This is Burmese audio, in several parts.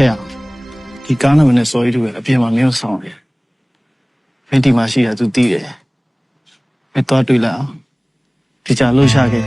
ဖေရဒီကားနံပါတ်နဲ့စော်ရီတို့ကအပြင်မှာမင်းကိုဆောင်တယ်မင်းဒီမှာရှိတာသူသိတယ်မင်းသွားတွေ့လိုက်အောင်ဒီကြလှုပ်ရှားခဲ့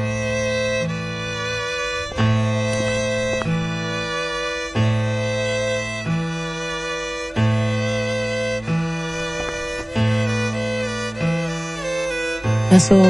ဒါဆို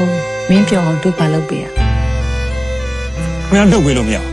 မင်းပြောအောင်သူ့ဘာလုပ်ပေးရမင်းတော့ပေးလို့မရဘူး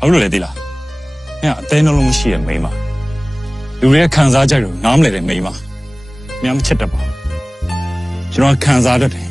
ဘာလို့လဲသိလား မင်းအသေးနှလုံးရှိရမိန်းမလူတွေကခံစားကြလို့နားမလဲတဲ့မိန်းမမင်းမချစ်တတ်ပါဘူးကျွန်တော်ကခံစားတတ်တယ်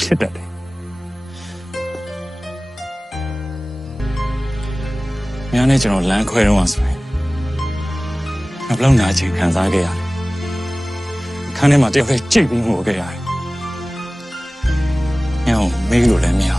ချစ်တတ်တယ်မင်းနဲ့ကျွန်တော်လမ်းခွဲတော့ဆိုရင်ငါဘယ်လောက်နာကျင်ခံစားခဲ့ရလဲခန်းထဲမှာတယောက်တည်းကြိတ်ပြီးငိုခဲ့ရတယ်မင်းအောင်မေးလို့လည်းမရ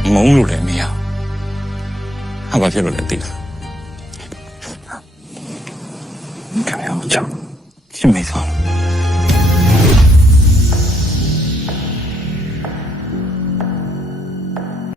ဘူးမုန်းလို့လည်းမရဘူးဟာဘာဖြစ်လို့လဲသိလား ခင်ဗျားကြောင့်ရှင်းမေးသွားလို့